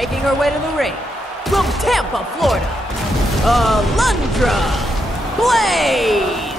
making her way to the ring. From Tampa, Florida, Alundra Blayze!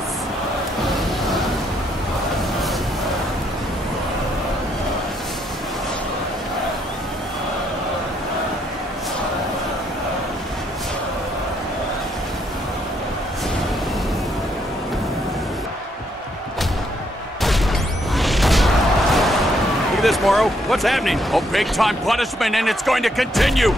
At this, Morrow. What's happening? A big time punishment, and it's going to continue.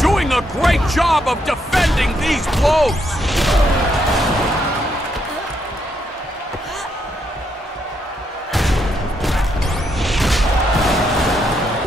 Doing a great job of defending these blows.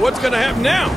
What's gonna happen now?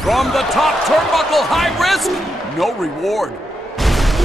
From the top turnbuckle, high risk, no reward.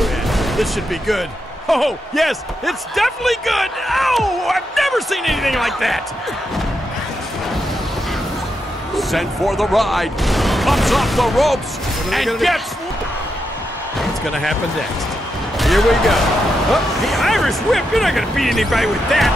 Man, this should be good. Oh, yes, it's definitely good. Oh, I've never seen anything like that. Sent for the ride, comes off the ropes, and gets What's gonna happen next? Here we go. Oh, the Irish whip. You're not gonna beat anybody with that.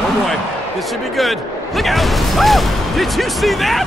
Oh boy, this should be good. Look out! Oh, did you see that?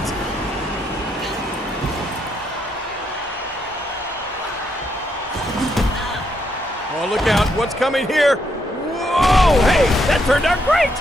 Oh, look out! What's coming here? Whoa! Hey, that turned out great.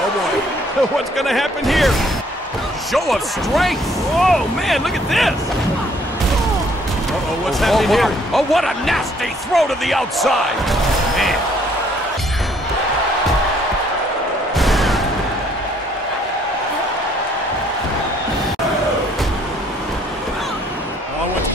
Oh boy, what's gonna happen here? show of strength. Oh man, look at this! Uh-oh, what's Oh, happening what here? oh, what a nasty throw to the outside.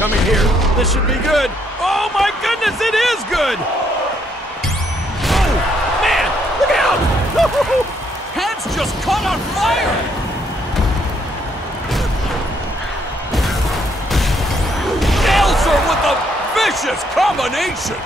Coming here? This should be good. Oh my goodness, it is good! Oh, man, look out! Head's just caught on fire. With a vicious combination.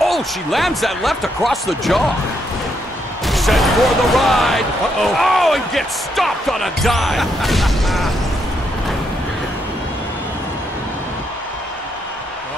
Oh, she lands that left across the jaw. Sent for the ride. Uh-oh. Oh, and gets stopped on a dime.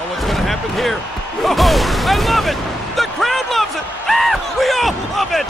Oh, what's gonna happen here? Oh, I love it! The crowd loves it! Ah, we all love it!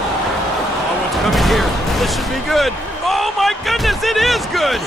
Oh, what's coming here? This should be good. Oh my goodness, it is good!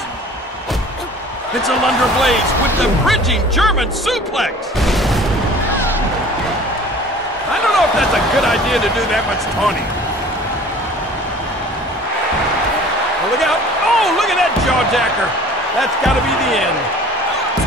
It's Alundra Blayze with the bridging German suplex. I don't know if that's a good idea to do that much taunting. Oh, look out! Oh, look at that jaw jacker! That's got to be the end.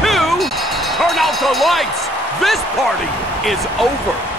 Two. Turn out the lights. This party is over.